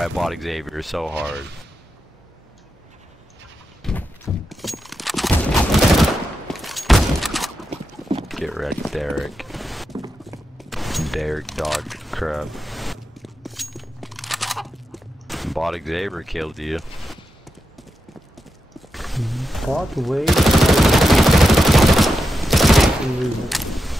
by bought Xavier so hard. Get wrecked, Derek. Derek dodged crap. Bot Xavier killed you. Bot way.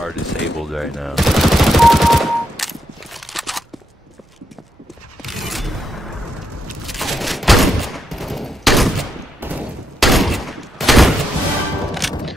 Are disabled right now.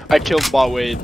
I killed Bot Wade.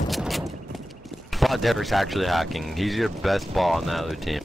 Bot Derek's actually hacking. He's your best bot on that other team.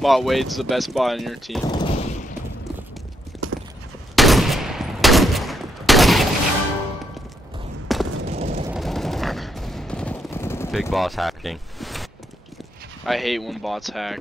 Bot Wade's the best bot on your team. Big boss hacking. I hate when bots hack.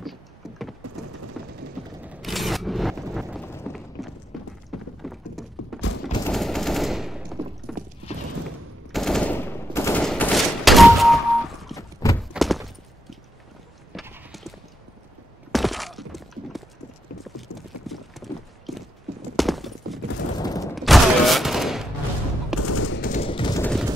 Yeah.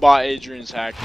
Bot Adrian's hacking.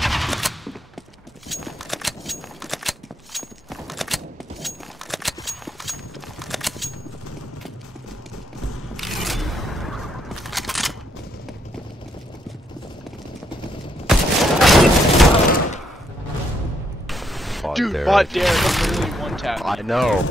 Bot Dude, Derek. bot Derek literally one tap. I know.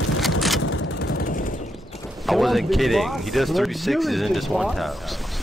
I wasn't kidding. He does Let's 36s do it, and just one boss. taps.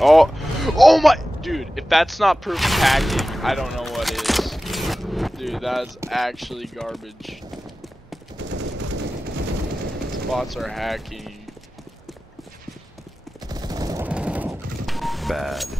Oh, oh my, dude! If that's not proof of hacking, I don't know what is. Dude, that's actually garbage. Bots are hacking. Bad.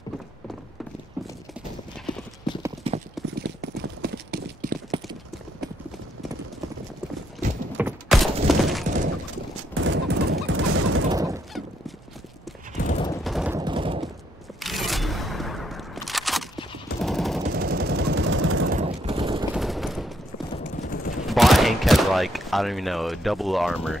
Bot Hank has like, I don't even know, double armor.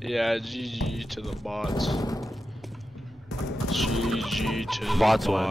Yeah, GG to the bots. GG to the Bots bots. win.